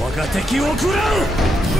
我が敵を食らう！